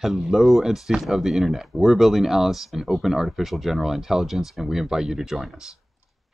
Hello, entities of the internet. We're building Alice, an open artificial general intelligence, and we invite you to join us.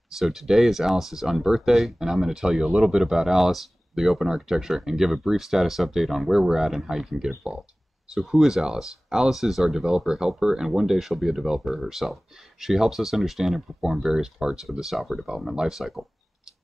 So today is Alice's unbirthday, and I'm going to tell you a little bit about Alice, the open architecture, and give a brief status update on where we're at and how you can get involved. So who is Alice? Alice is our developer helper, and one day she'll be a developer herself. She helps us understand and perform various parts of the software development lifecycle.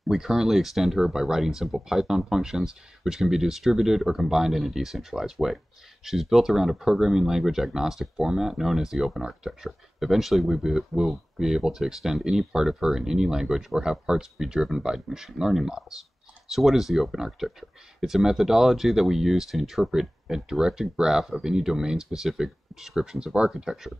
We currently extend her by writing simple Python functions, which can be distributed or combined in a decentralized way. She's built around a programming language agnostic format known as the open architecture. Eventually, we will be able to extend any part of her in any language or have parts be driven by machine learning models. So what is the open architecture? It's a methodology that we use to interpret a directed graph of any domain-specific descriptions of architecture.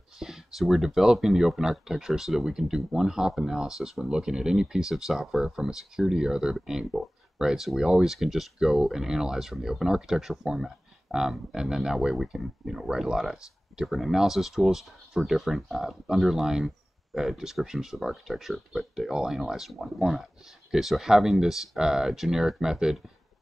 So we're developing the open architecture so that we can do one-hop analysis when looking at any piece of software from a security or other angle, right? So we always can just go and analyze from the open architecture format. Um, and then that way we can, you know, write a lot of different analysis tools for different uh, underlying uh, descriptions of architecture, but they all analyze in one format. Okay, so having this uh, generic method,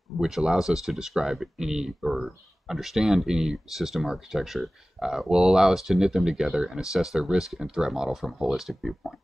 which allows us to describe any or understand any system architecture, uh, will allow us to knit them together and assess their risk and threat model from a holistic viewpoint.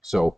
So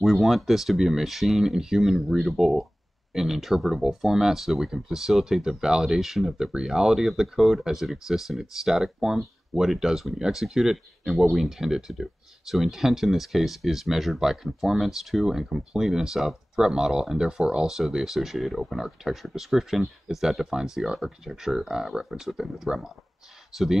we want this to be a machine and human readable and interpretable format so that we can facilitate the validation of the reality of the code as it exists in its static form what it does when you execute it, and what we intend it to do. So intent in this case is measured by conformance to and completeness of the threat model, and therefore also the associated open architecture description, as that defines the architecture uh, reference within the threat model. So the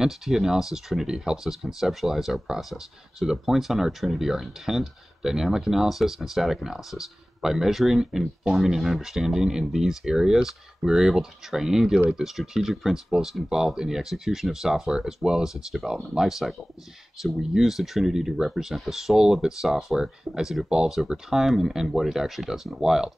entity analysis trinity helps us conceptualize our process. So the points on our trinity are intent, dynamic analysis, and static analysis. By measuring, informing, and understanding in these areas, we are able to triangulate the strategic principles involved in the execution of software as well as its development lifecycle. So we use the Trinity to represent the soul of its software as it evolves over time and, and what it actually does in the wild.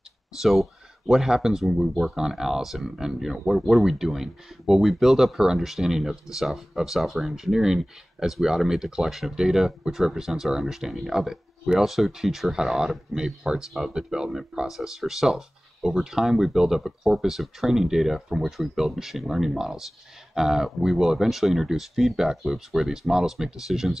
So what happens when we work on Alice and, and you know what, what are we doing? Well, we build up her understanding of the soft, of software engineering as we automate the collection of data, which represents our understanding of it. We also teach her how to automate parts of the development process herself. Over time, we build up a corpus of training data from which we build machine learning models. Uh, we will eventually introduce feedback loops where these models make decisions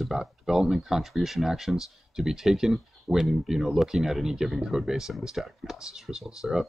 about development contribution actions to be taken when you know looking at any given code base and the static analysis results thereof,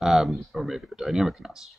um, or maybe the dynamic analysis.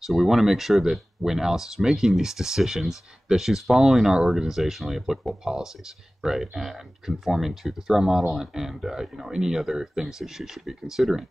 So we want to make sure that when Alice is making these decisions, that she's following our organizationally applicable policies, right, and conforming to the threat model and, and uh, you know any other things that she should be considering.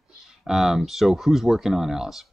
Um, so who's working on Alice?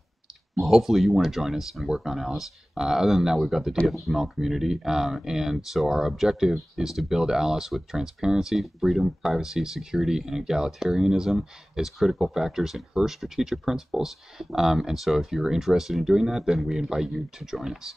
Hopefully you want to join us and work on Alice. Uh, other than that, we've got the DFFML community. Um, and so our objective is to build Alice with transparency, freedom, privacy, security, and egalitarianism as critical factors in her strategic principles. Um, and so if you're interested in doing that, then we invite you to join us.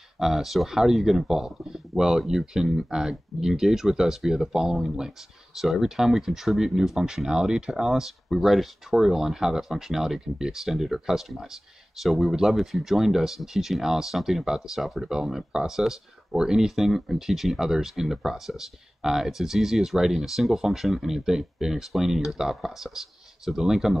Uh, so how do you get involved? Well, you can uh, engage with us via the following links. So every time we contribute new functionality to Alice, we write a tutorial on how that functionality can be extended or customized. So we would love if you joined us in teaching Alice something about the software development process or anything in teaching others in the process. Uh, it's as easy as writing a single function and, and explaining your thought process. So the link on the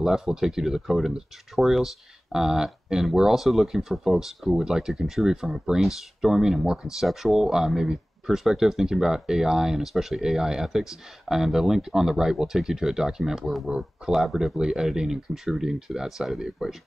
left will take you to the code and the tutorials. Uh, and we're also looking for folks who would like to contribute from a brainstorming and more conceptual, uh, maybe perspective, thinking about AI and especially AI ethics. And the link on the right will take you to a document where we're collaboratively editing and contributing to that side of the equation.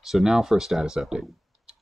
So now for a status update.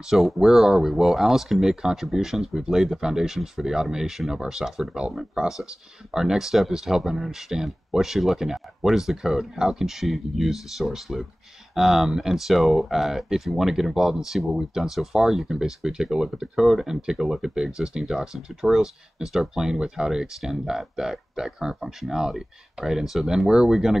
So where are we? Well, Alice can make contributions. We've laid the foundations for the automation of our software development process. Our next step is to help her understand what's she looking at? What is the code? How can she use the source loop? Um, and so uh, if you want to get involved and see what we've done so far, you can basically take a look at the code and take a look at the existing docs and tutorials and start playing with how to extend that, that, that current functionality, right? And so then where are we going to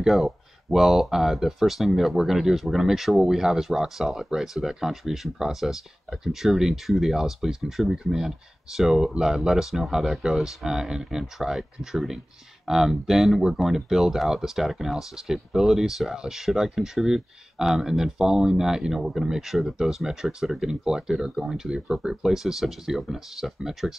go? Well, uh, the first thing that we're going to do is we're going to make sure what we have is rock solid, right? So that contribution process, uh, contributing to the Alice Please Contribute command. So uh, let us know how that goes uh, and, and try contributing. Um, then we're going to build out the static analysis capabilities. So Alice, should I contribute? Um, and then following that, you know, we're going to make sure that those metrics that are getting collected are going to the appropriate places, such as the OpenSSF metrics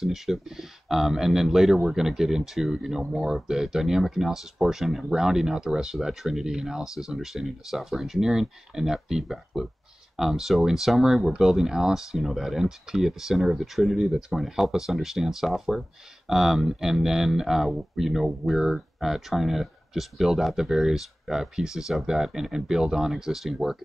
initiative. Um, and then later we're going to get into, you know, more of the dynamic analysis portion and rounding out the rest of that Trinity analysis, understanding of software engineering and that feedback loop. Um, so in summary, we're building Alice, you know, that entity at the center of the Trinity that's going to help us understand software. Um, and then, uh, you know, we're uh, trying to just build out the various uh, pieces of that and, and, build on existing work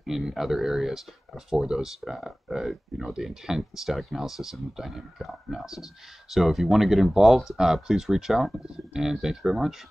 in other areas uh, for those, uh, uh, you know, the intent, the static analysis, and the dynamic analysis. So if you want to get involved, please reach out, and thank you very much.